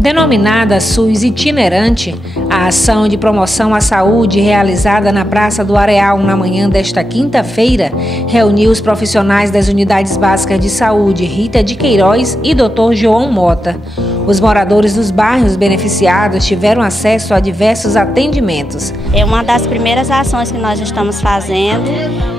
Denominada SUS itinerante, a ação de promoção à saúde realizada na Praça do Areal na manhã desta quinta-feira reuniu os profissionais das unidades básicas de saúde Rita de Queiroz e Dr. João Mota. Os moradores dos bairros beneficiados tiveram acesso a diversos atendimentos. É uma das primeiras ações que nós estamos fazendo,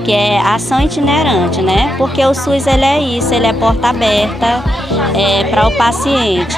que é ação itinerante, né? Porque o SUS ele é isso, ele é porta aberta é, para o paciente.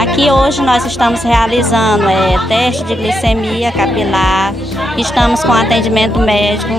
Aqui hoje nós estamos realizando é, teste de glicemia capilar, estamos com atendimento médico,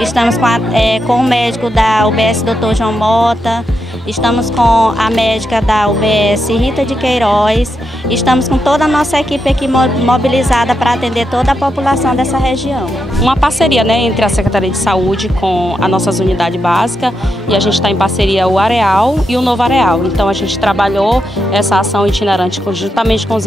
estamos com, a, é, com o médico da UBS Dr. João Mota, Estamos com a médica da UBS Rita de Queiroz. Estamos com toda a nossa equipe aqui mobilizada para atender toda a população dessa região. Uma parceria né, entre a Secretaria de Saúde com a nossas unidade básica e a gente está em parceria o Areal e o Novo Areal. Então a gente trabalhou essa ação itinerante juntamente com os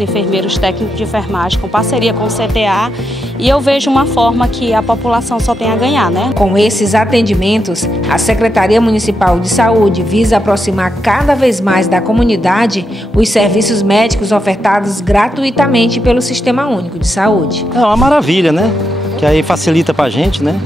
enfermeiros técnicos de enfermagem, com parceria com o CTA e eu vejo uma forma que a população só tem a ganhar. Né? Com esses atendimentos, a Secretaria Municipal de Saúde visa aproximar cada vez mais da comunidade os serviços médicos ofertados gratuitamente pelo Sistema Único de Saúde. É uma maravilha, né? Que aí facilita para a gente, né?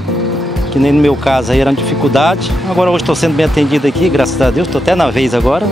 Que nem no meu caso aí era uma dificuldade. Agora hoje estou sendo bem atendido aqui, graças a Deus, estou até na vez agora.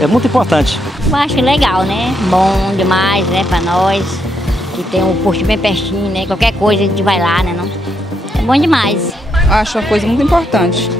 É muito importante. Eu acho legal, né? Bom demais, né, para nós. Que tem um posto bem pertinho, né? Qualquer coisa a gente vai lá, né? Não? É bom demais. Acho uma coisa muito importante.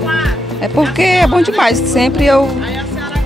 É porque é bom demais. Sempre eu,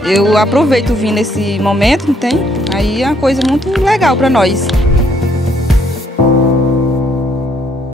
eu aproveito vir nesse momento, não tem? Aí é uma coisa muito legal para nós.